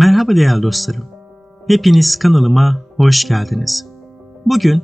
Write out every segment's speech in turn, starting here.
Merhaba değerli dostlarım. Hepiniz kanalıma hoş geldiniz. Bugün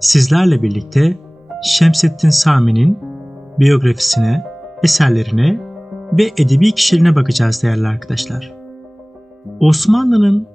sizlerle birlikte Şemsettin Sami'nin biyografisine, eserlerine ve edebi kişiliğine bakacağız değerli arkadaşlar. Osmanlı'nın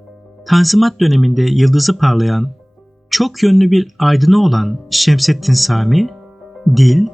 Tanzimat döneminde yıldızı parlayan, çok yönlü bir aydını olan Şemsettin Sami, dil,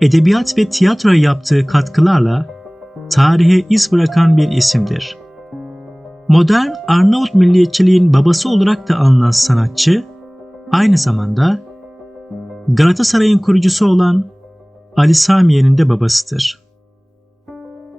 edebiyat ve tiyatroya yaptığı katkılarla tarihe iz bırakan bir isimdir. Modern Arnavut milliyetçiliğin babası olarak da anılan sanatçı, aynı zamanda Galatasaray'ın kurucusu olan Ali Samiye'nin de babasıdır.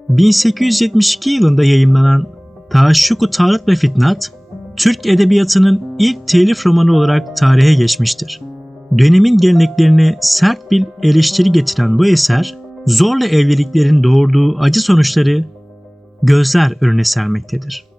1872 yılında yayımlanan Taşşuku Tarık ve Fitnat, Türk edebiyatının ilk telif romanı olarak tarihe geçmiştir. Dönemin geleneklerine sert bir eleştiri getiren bu eser, zorla evliliklerin doğurduğu acı sonuçları gözler önüne sermektedir.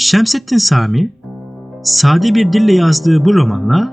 Şemsettin Sami, sade bir dille yazdığı bu romanla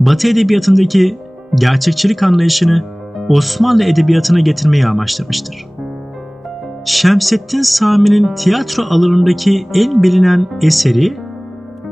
Batı edebiyatındaki gerçekçilik anlayışını Osmanlı edebiyatına getirmeyi amaçlamıştır. Şemsettin Sami'nin tiyatro alanındaki en bilinen eseri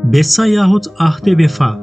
Besa yahut Ahde Vefa,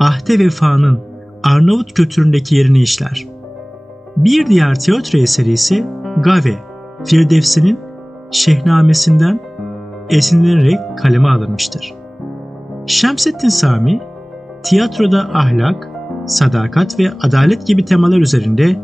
Ahde Vefa'nın Arnavut kültüründeki yerini işler. Bir diğer tiyatro eseri ise Gave, Firdevsi'nin Şehnamesinden esinlenerek kaleme alınmıştır. Şemsettin Sami, tiyatroda ahlak, sadakat ve adalet gibi temalar üzerinde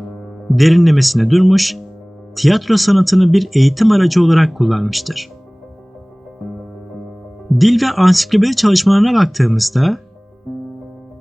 derinlemesine durmuş, tiyatro sanatını bir eğitim aracı olarak kullanmıştır. Dil ve ansiklopedi çalışmalarına baktığımızda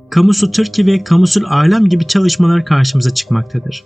Kamusu Türkiye ve Kamusul Alem gibi çalışmalar karşımıza çıkmaktadır.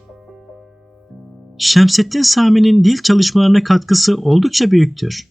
Şemsettin Sami'nin dil çalışmalarına katkısı oldukça büyüktür.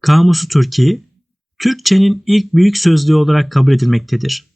Kamusu Türkiye, Türkçenin ilk büyük sözlüğü olarak kabul edilmektedir.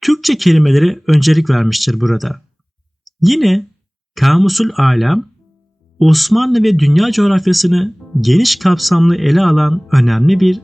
Türkçe kelimelere öncelik vermiştir burada. Yine Kamusul Alem, Osmanlı ve dünya coğrafyasını geniş kapsamlı ele alan önemli bir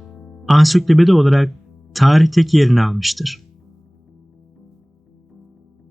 ansiklopedi olarak tarihteki yerini almıştır.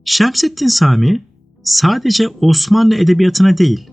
Şemsettin Sami sadece Osmanlı edebiyatına değil,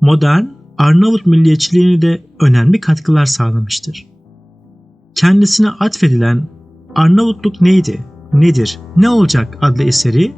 modern Arnavut milliyetçiliğine de önemli katkılar sağlamıştır. Kendisine atfedilen Arnavutluk neydi, nedir, ne olacak adlı eseri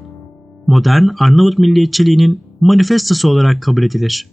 modern Arnavut milliyetçiliğinin manifestosu olarak kabul edilir.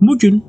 Bugün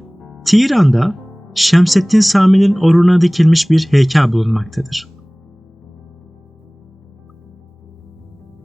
Tiran'da Şemsettin Sami'nin oruna dikilmiş bir heykel bulunmaktadır.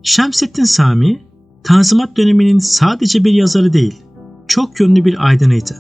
Şemsettin Sami, Tanzimat döneminin sadece bir yazarı değil, çok yönlü bir aydınıydı.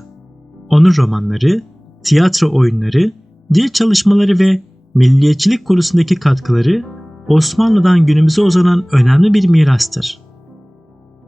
Onun romanları, tiyatro oyunları, dil çalışmaları ve milliyetçilik konusundaki katkıları Osmanlı'dan günümüze uzanan önemli bir mirastır.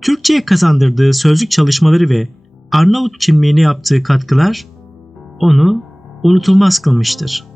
Türkçe'ye kazandırdığı sözlük çalışmaları ve Arnavut kimliğine yaptığı katkılar onu unutulmaz kılmıştır.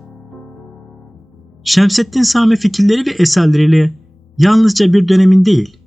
Şemsettin Sami fikirleri ve eserleriyle yalnızca bir dönemin değil,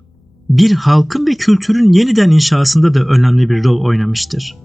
bir halkın ve kültürün yeniden inşasında da önemli bir rol oynamıştır.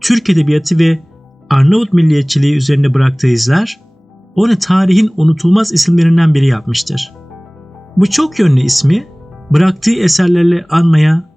Türk edebiyatı ve Arnavut milliyetçiliği üzerine bıraktığı izler, onu tarihin unutulmaz isimlerinden biri yapmıştır. Bu çok yönlü ismi bıraktığı eserlerle anmaya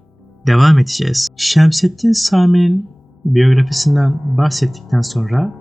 devam edeceğiz. Şemsettin Sami'nin biyografisinden bahsettikten sonra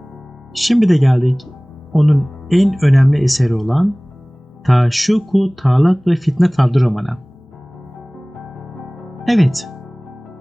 şimdi de geldik onun en önemli eseri olan Taşuku Talat ve Fitnet adlı romana. Evet,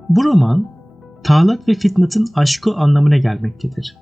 bu roman Talat ve Fitnat'ın aşkı anlamına gelmektedir.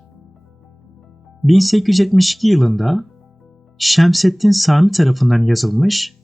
1872 yılında Şemsettin Sami tarafından yazılmış,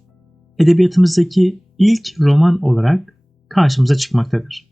edebiyatımızdaki ilk roman olarak karşımıza çıkmaktadır.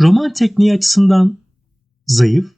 Roman tekniği açısından zayıf,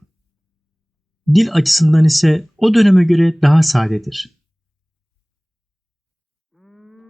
dil açısından ise o döneme göre daha sadedir.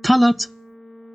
Talat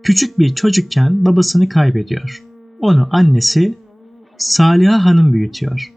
küçük bir çocukken babasını kaybediyor. Onu annesi Saliha Hanım büyütüyor.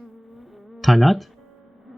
Talat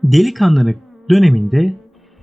delikanlılık döneminde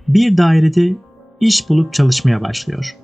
bir dairede iş bulup çalışmaya başlıyor.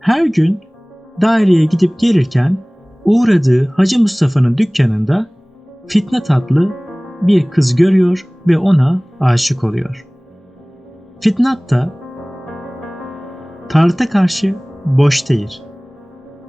Her gün daireye gidip gelirken uğradığı Hacı Mustafa'nın dükkanında Fitnat adlı bir kız görüyor ve ona aşık oluyor. Fitnat da Talat'a karşı boş değil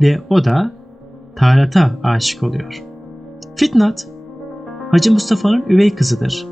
ve o da Talat'a aşık oluyor. Fitnat Hacı Mustafa'nın üvey kızıdır.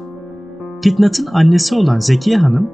Fitnat'ın annesi olan Zekiye Hanım,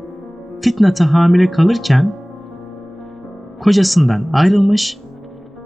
Fitnat'a hamile kalırken kocasından ayrılmış,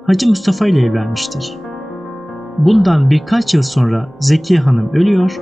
Hacı Mustafa ile evlenmiştir. Bundan birkaç yıl sonra Zekiye Hanım ölüyor,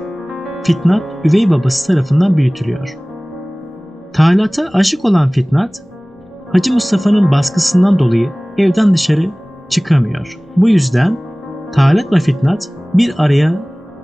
Fitnat üvey babası tarafından büyütülüyor. Talat'a aşık olan Fitnat, Hacı Mustafa'nın baskısından dolayı evden dışarı çıkamıyor. Bu yüzden Talat ve Fitnat bir araya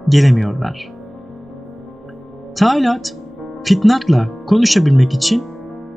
gelemiyorlar. Talat, Fitnat'la konuşabilmek için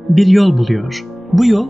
bir yol buluyor. Bu yol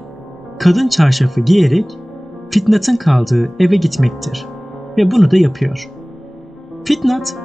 kadın çarşafı giyerek Fitnat'ın kaldığı eve gitmektir ve bunu da yapıyor. Fitnat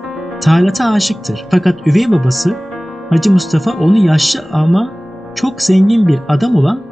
Talat'a aşıktır fakat üvey babası Hacı Mustafa onu yaşlı ama çok zengin bir adam olan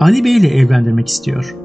Ali Bey ile evlendirmek istiyor.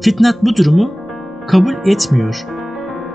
Fitnat bu durumu kabul etmiyor.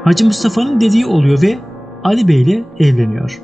Hacı Mustafa'nın dediği oluyor ve Ali Bey ile evleniyor.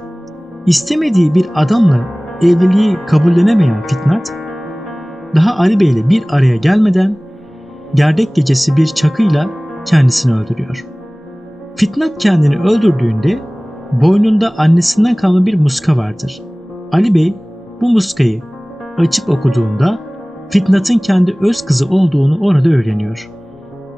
İstemediği bir adamla evliliği kabullenemeyen Fitnat, daha Ali Bey ile bir araya gelmeden gerdek gecesi bir çakıyla kendisini öldürüyor. Fitnat kendini öldürdüğünde boynunda annesinden kalma bir muska vardır. Ali Bey bu muskayı açıp okuduğunda Fitnat'ın kendi öz kızı olduğunu orada öğreniyor.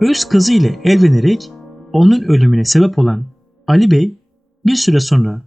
Öz kızı ile evlenerek onun ölümüne sebep olan Ali Bey bir süre sonra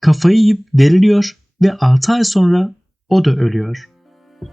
kafayı yiyip deliriyor ve 6 ay sonra o da ölüyor.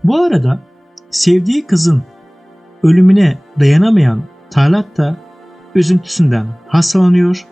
Bu arada sevdiği kızın ölümüne dayanamayan Talat da üzüntüsünden hastalanıyor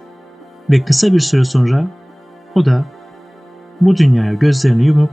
ve kısa bir süre sonra o da bu dünyaya gözlerini yumup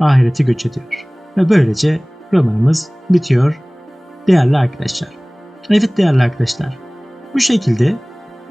ahirete göç ediyor. Ve böylece romanımız bitiyor değerli arkadaşlar. Evet değerli arkadaşlar. Bu şekilde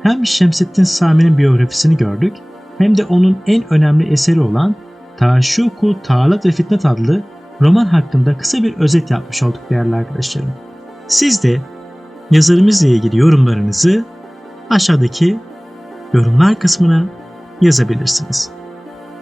hem Şemsettin Sami'nin biyografisini gördük hem de onun en önemli eseri olan Taşuku, Talat ve Fitnet adlı roman hakkında kısa bir özet yapmış olduk değerli arkadaşlarım. Siz de yazarımızla ilgili yorumlarınızı aşağıdaki yorumlar kısmına yazabilirsiniz.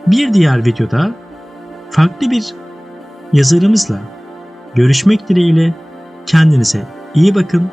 Bir diğer videoda farklı bir yazarımızla görüşmek dileğiyle kendinize iyi bakın,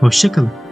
hoşçakalın.